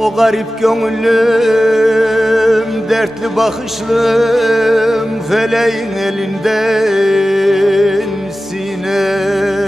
O garip gönüllüm Dertli bakışlım Feleğin elinden Sinesi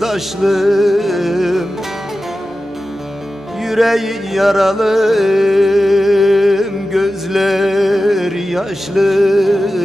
daşlım. Yüreği yaralım Gözler yaşlım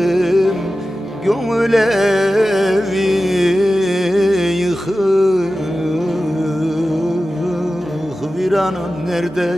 Gönül bir anım nerede